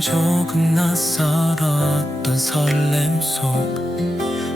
조금 낯설었던 설렘 속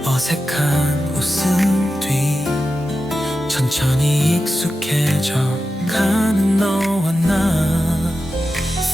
어색한 웃음 뒤 천천히 익숙해져 가는 너와 나.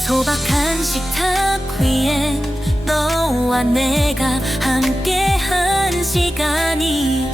소박한 식탁 위엔 너와 내가 함께한 시간이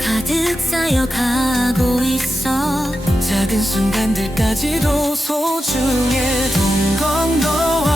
가득 쌓여가고 있어. 작은 순간들까지도 소중했던 건 너와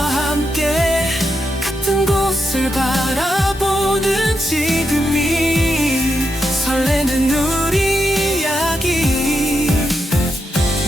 우리 이야기.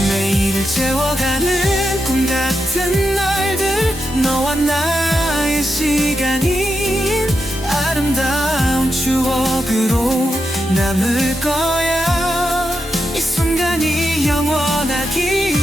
매일을 채워가는 꿈 같은 날들. 너와 나의 시간이 아름다운 추억으로 남을 거야. 이 순간이 영원하길.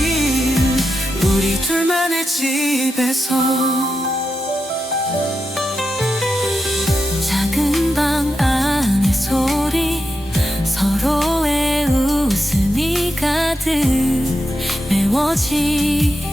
우리 둘만의 집에서 가득 메워지고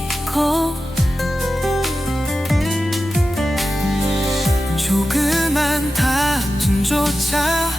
조그만 다툼조차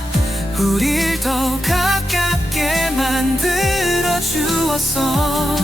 우릴 더 가깝게 만들어 주었어.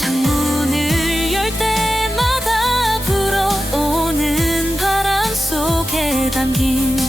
창문을 열 때마다 불어오는 바람 속에 담긴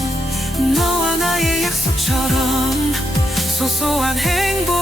소소한 행복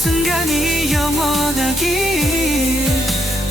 순간이 영원하길.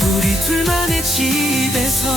우리 둘만의 집에서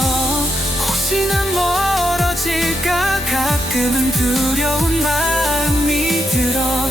혹시나 멀어질까 가끔은 두려운 마음이 들어.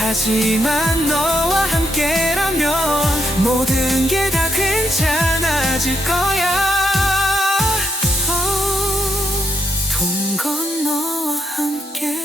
하지만 너와 함께라면 모든 게 다 괜찮아질 거야. 돈 건너와 함께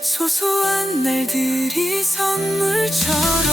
소소한 날들이 선물처럼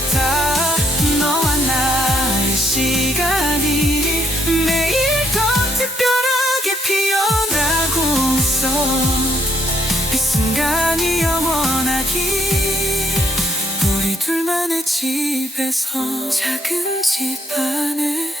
같아. 너와 나의 시간이 매일 더 특별하게 피어나고 있어. 이 순간이 영원하기. 우리 둘만의 집에서 작은 집 안에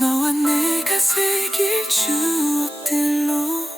너와 내가 새길 추억들로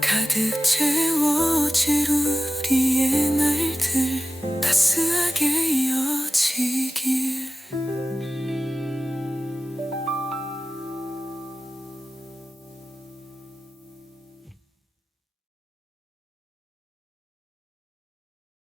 가득 채워질 우리의 날들 따스하게 이어지